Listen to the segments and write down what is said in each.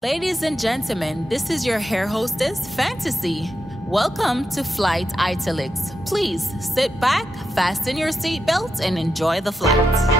Ladies and gentlemen, this is your hair hostess, Fantasy. Welcome to Flight Italix. Please sit back, fasten your seatbelt, and enjoy the flight.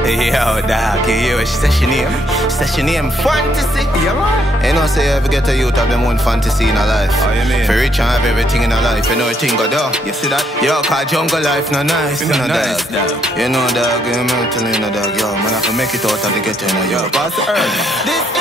Yo, dog, hey, yo, she said she name, she said she name Fantasy. Yeah, man. You know, say you ever get a youth have them own fantasy in a life. Oh, you mean? For rich and have everything in a life, you know, thing go down. You see that? Yo, cause jungle life no nice, you know, nice, dog. dog. You know, dog, you know, I'm telling you, dog, yo, man, I can make it out of the ghetto, you know, yo. Pass the earth.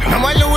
Now I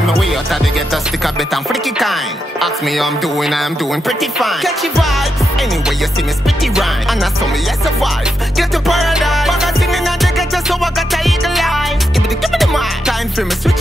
Find my way out of the ghetto, stick a bit and freaky kind. Ask me how I'm doing, I'm doing pretty fine. Catchy vibes, anyway you see me spitty rhyme. And I saw me, I survive. Get to paradise. But I sing in a the ghetto, so I got a eagle eye. Give me the, give me the mic. Time for me, switch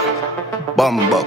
reminder. Bumbo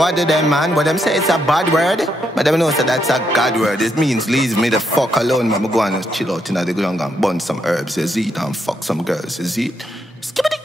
I do them, man? But them say it's a bad word. But them know say that's a God word. It means leave me the fuck alone, man. Me go and chill out in the ground and burn some herbs. See it and fuck some girls. is it? Skip it.